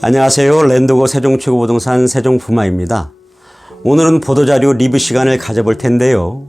안녕하세요. 랜드고 세종 최고부동산 세종부마입니다. 오늘은 보도자료 리뷰 시간을 가져볼 텐데요.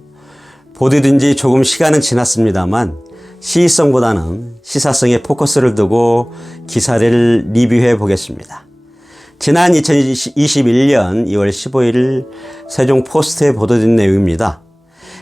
보도된 지 조금 시간은 지났습니다만 시의성보다는 시사성에 포커스를 두고 기사를 리뷰해 보겠습니다. 지난 2021년 2월 15일 세종 포스트에 보도된 내용입니다.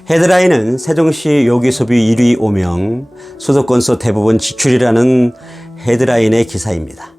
헤드라인은 세종시 요기 소비 1위 오명, 수도권서 대부분 지출이라는 헤드라인의 기사입니다.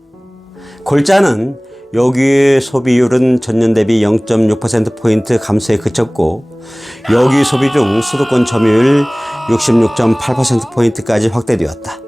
골자는 여기 소비율은 전년 대비 0.6%포인트 감소에 그쳤고, 여기 소비 중 수도권 점유율 66.8%포인트까지 확대되었다.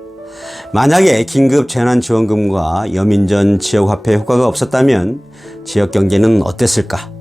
만약에 긴급 재난지원금과 여민전 지역화폐 효과가 없었다면 지역 경제는 어땠을까?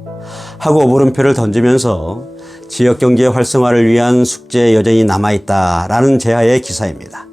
하고 물음표를 던지면서 지역 경제 활성화를 위한 숙제 여전히 남아있다라는 제하의 기사입니다.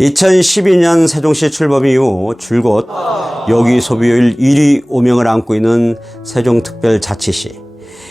2012년 세종시 출범 이후 줄곧 여기 소비율 1위 오명을 안고 있는 세종특별자치시.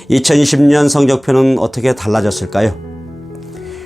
2020년 성적표는 어떻게 달라졌을까요?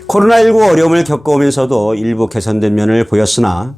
코로나19 어려움을 겪어오면서도 일부 개선된 면을 보였으나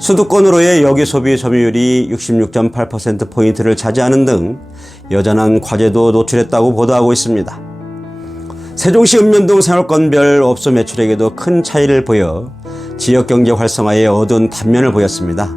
수도권으로의 여기 소비 점유율이 66.8%포인트를 차지하는 등 여전한 과제도 노출했다고 보도하고 있습니다. 세종시 읍면동 생활권별 업소 매출액에도 큰 차이를 보여 지역 경제 활성화에 어두운 단면을 보였습니다.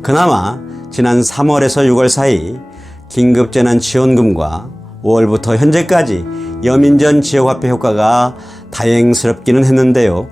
그나마 지난 3월에서 6월 사이 긴급재난지원금과 5월부터 현재까지 여민전 지역화폐 효과가 다행스럽기는 했는데요.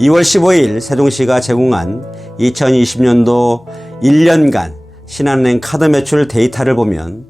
2월 15일 세종시가 제공한 2020년도 1년간 신한은행 카드 매출 데이터를 보면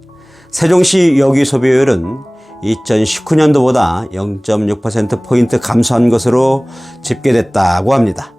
세종시 여기 소비율은 2019년도보다 0.6%포인트 감소한 것으로 집계됐다고 합니다.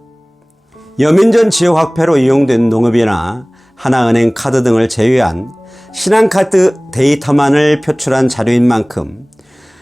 여민전 지역 확폐로 이용된 농업이나 하나은행 카드 등을 제외한 신한카드 데이터만을 표출한 자료인 만큼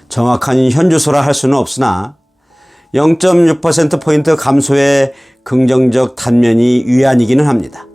정확한 현주소라 할 수는 없으나 0.6%포인트 감소의 긍정적 단면이 위안이기는 합니다.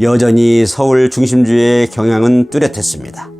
여전히 서울 중심주의 경향은 뚜렷했습니다.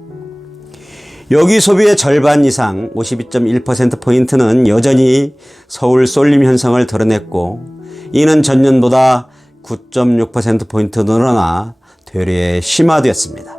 여기 소비의 절반 이상 52.1%포인트는 여전히 서울 쏠림 현상을 드러냈고 이는 전년보다 9.6%포인트 늘어나 되레 심화되었습니다.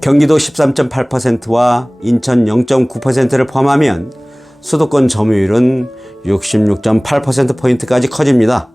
경기도 13.8%와 인천 0.9%를 포함하면 수도권 점유율은 66.8%포인트까지 커집니다.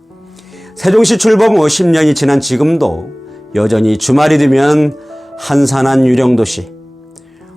세종시 출범 후 10년이 지난 지금도 여전히 주말이 되면 한산한 유령도시,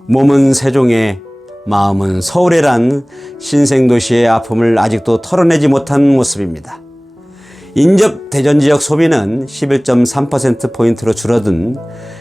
몸은 세종에 마음은 서울에란 신생도시의 아픔을 아직도 털어내지 못한 모습입니다. 인접 대전 지역 소비는 11.3%포인트로 줄어든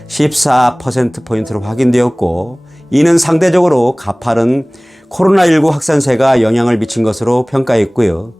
14%포인트로 확인되었고, 이는 상대적으로 가파른 코로나19 확산세가 영향을 미친 것으로 평가했고요.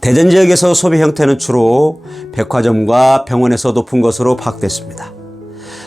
대전 지역에서 소비 형태는 주로 백화점과 병원에서 높은 것으로 파악됐습니다.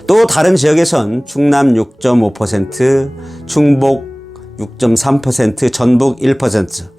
또 다른 지역에선 충남 6.5%, 충북 6.3%, 전북 1%,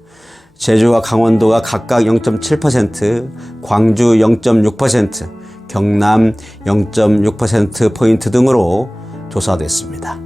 제주와 강원도가 각각 0.7%, 광주 0.6%, 경남 0.6%포인트 등으로 조사됐습니다.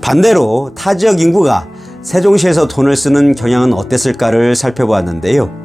반대로 타 지역 인구가 세종시에서 돈을 쓰는 경향은 어땠을까를 살펴보았는데요.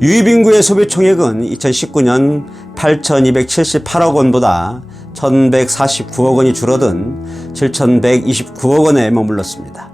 유입인구의 소비 총액은 2019년 8,278억 원보다 1,149억 원이 줄어든 7,129억 원에 머물렀습니다.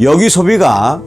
여기 소비가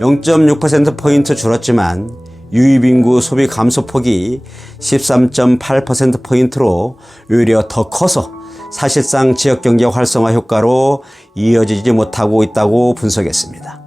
0.6%포인트 줄었지만 유입인구 소비 감소폭이 13.8%포인트로 오히려 더 커서 사실상 지역경제 활성화 효과로 이어지지 못하고 있다고 분석했습니다.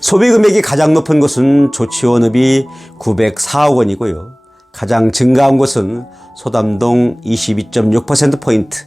소비 금액이 가장 높은 곳은 조치원읍이 904억 원이고요. 가장 증가한 곳은 소담동 22.6%포인트,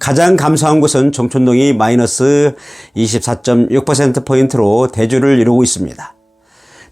가장 감소한 곳은 정촌동이 마이너스 24.6%포인트로 대주를 이루고 있습니다.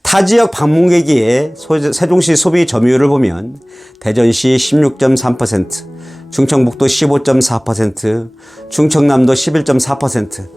타 지역 방문객의 세종시 소비 점유율을 보면 대전시 16.3%, 충청북도 15.4%, 충청남도 11.4%,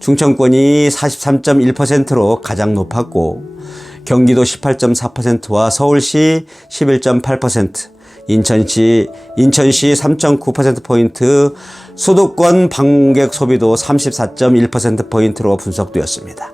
충청권이 43.1%로 가장 높았고 경기도 18.4%와 서울시 11.8%, 인천시, 인천시 3.9%포인트, 수도권 방문객 소비도 34.1%포인트로 분석되었습니다.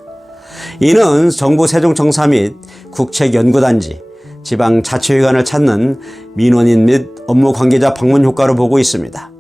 이는 정부 세종청사 및 국책연구단지, 지방자치회관을 찾는 민원인 및 업무 관계자 방문 효과로 보고 있습니다.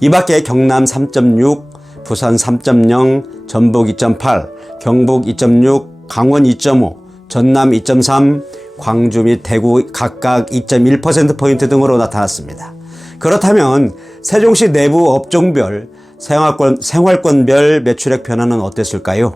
이 밖에 경남 3.6, 부산 3.0, 전북 2.8, 경북 2.6, 강원 2.5, 전남 2.3, 광주 및 대구 각각 2.1%포인트 등으로 나타났습니다. 그렇다면 세종시 내부 업종별 생활권, 생활권별 매출액 변화는 어땠을까요?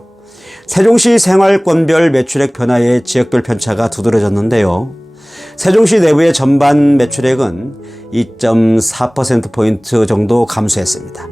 세종시 생활권별 매출액 변화의 지역별 편차가 두드러졌는데요. 세종시 내부의 전반 매출액은 2.4%포인트 정도 감소했습니다.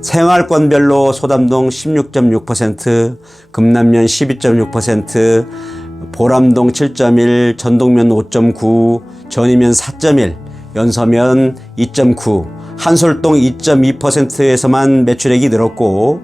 생활권별로 소담동 16.6%, 금남면 12.6%, 보람동 7.1, 전동면 5.9, 전이면 4.1, 연서면 2.9, 한솔동 2.2%에서만 매출액이 늘었고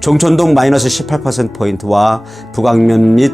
종촌동 마이너스 18%포인트와 북악면 및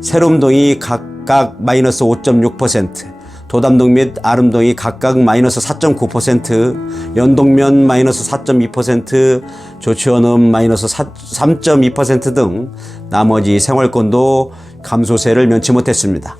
세롬동이 각각 마이너스 5.6%, 도담동 및 아름동이 각각 마이너스 4.9%, 연동면 마이너스 4.2%, 조치원음 마이너스 3.2%등 나머지 생활권도 감소세를 면치 못했습니다.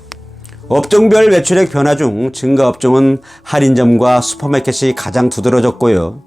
업종별 매출액 변화 중 증가 업종은 할인점과 슈퍼마켓이 가장 두드러졌고요.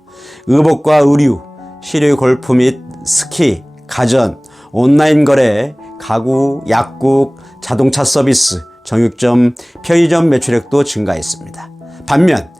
의복과 의류, 실외 골프 및 스키, 가전, 온라인 거래, 가구, 약국, 자동차 서비스, 정육점, 편의점 매출액도 증가했습니다. 반면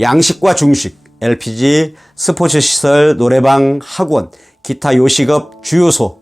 양식과 중식, LPG, 스포츠 시설, 노래방, 학원, 기타 요식업, 주요소,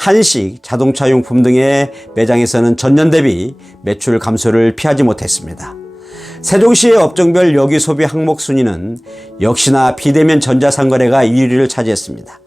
한식, 자동차 용품 등의 매장에서는 전년 대비 매출 감소를 피하지 못했습니다. 세종시의 업종별 여기 소비 항목 순위는 역시나 비대면 전자상거래가 1위를 차지했습니다.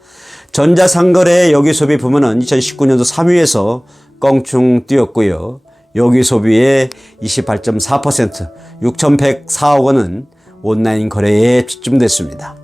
전자상거래 여기 소비 부문은 2019년도 3위에서 껑충 뛰었고요. 여기 소비의 28.4% 6,104억 원은 온라인 거래에 집중됐습니다.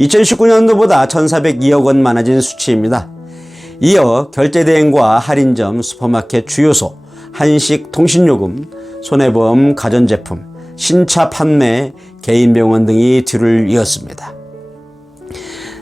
2019년도보다 1,402억 원 많아진 수치입니다. 이어 결제대행과 할인점, 슈퍼마켓 주요소, 한식, 통신요금, 손해보험, 가전제품, 신차 판매, 개인병원 등이 뒤를 이었습니다.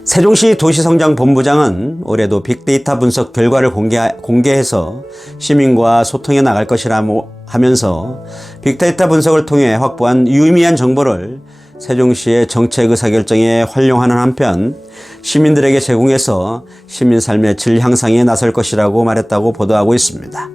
세종시 도시성장본부장은 올해도 빅데이터 분석 결과를 공개, 공개해서 시민과 소통해 나갈 것이라 하면서 빅데이터 분석을 통해 확보한 유의미한 정보를 세종시의 정책 의사결정에 활용하는 한편 시민들에게 제공해서 시민 삶의 질 향상에 나설 것이라고 말했다고 보도하고 있습니다.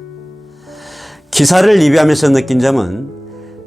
기사를 리뷰하면서 느낀 점은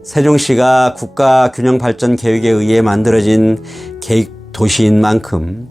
세종시가 국가 균형 발전 계획에 의해 만들어진 계획 도시인 만큼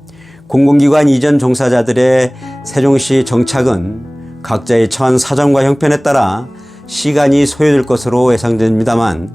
공공기관 이전 종사자들의 세종시 정착은 각자의 처한 사정과 형편에 따라 시간이 소요될 것으로 예상됩니다만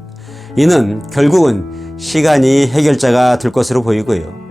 이는 결국은 시간이 해결자가 될 것으로 보이고요.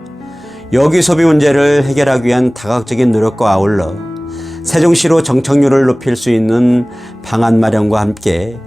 여기 소비 문제를 해결하기 위한 다각적인 노력과 아울러 세종시로 정착률을 높일 수 있는 방안 마련과 함께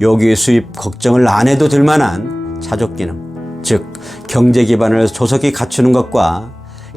여기 수입 걱정을 안 해도 될 만한 자족 기능, 즉 경제 기반을 조속히 갖추는 것과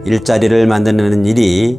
일자리를 만드는 일이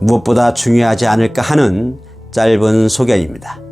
무엇보다 중요하지 않을까 하는 짧은 소견입니다.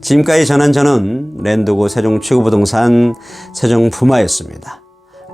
지금까지 전한 저는 랜드고 세종치구부동산 세종 부마였습니다.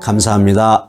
감사합니다.